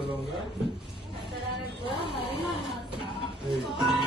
들어간 거야? 네.